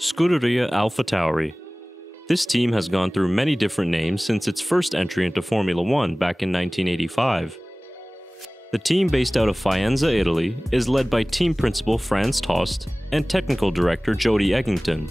Scuderia Alpha Tauri. This team has gone through many different names since its first entry into Formula One back in 1985. The team based out of Faenza, Italy, is led by team principal Franz Tost and technical director Jody Egginton.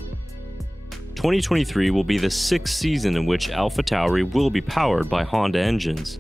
2023 will be the sixth season in which Alpha Tauri will be powered by Honda engines.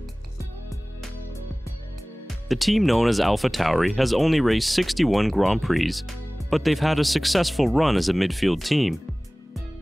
The team known as Alpha Tauri has only raced 61 Grand Prix, but they've had a successful run as a midfield team,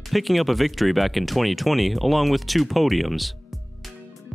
picking up a victory back in 2020 along with two podiums.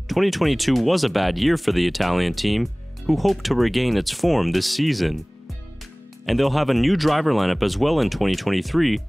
2022 was a bad year for the Italian team, who hope to regain its form this season. And they'll have a new driver lineup as well in 2023,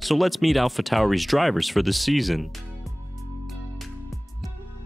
so let's meet Alpha Tauri's drivers for this season.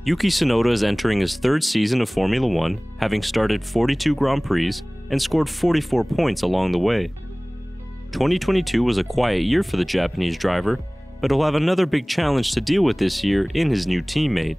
Yuki Tsunoda is entering his third season of Formula One, having started 42 Grand Prix and scored 44 points along the way. 2022 was a quiet year for the Japanese driver, but he'll have another big challenge to deal with this year in his new teammate.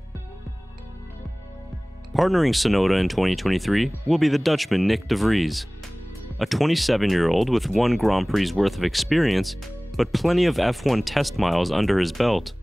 Partnering Tsunoda in 2023 will be the Dutchman Nyck de Vries, a 27 year old with one Grand Prix worth of experience, but plenty of F1 test miles under his belt.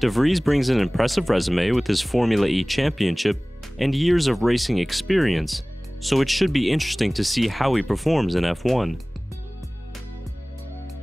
De Vries brings an impressive resume with his Formula E championship and years of racing experience, so it should be interesting to see how he performs in F1.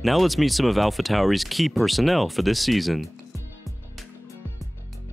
Now let's meet some of Alpha AlphaTauri's key personnel for this season.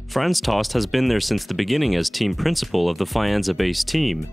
Franz Tost has been there since the beginning as team principal of the Faenza based team.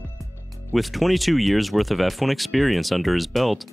With 22 years worth of F1 experience under his belt,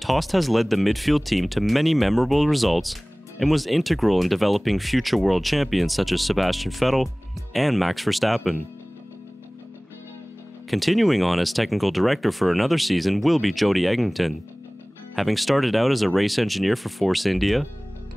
Tost has led the midfield team to many memorable results and was integral in developing future world champions such as Sebastian Vettel and Max Verstappen. Continuing on as technical director for another season will be Jody Egginton. Having started out as a race engineer for Force India,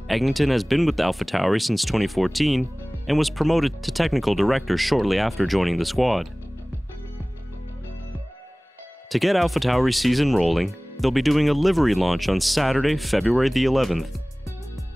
Egginton has been with AlphaTauri since 2014 and was promoted to technical director shortly after joining the squad. To get AlphaTauri season rolling, they'll be doing a livery launch on Saturday, February the 11th.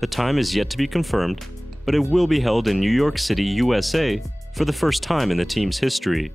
The time is yet to be confirmed, but it will be held in New York City, USA for the first time in the team's history.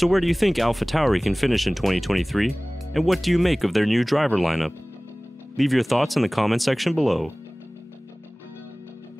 So where do you think AlphaTauri can finish in 2023, and what do you make of their new driver lineup? Leave your thoughts in the comment section below.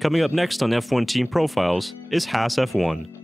Coming up next on F1 Team Profiles is Haas F1.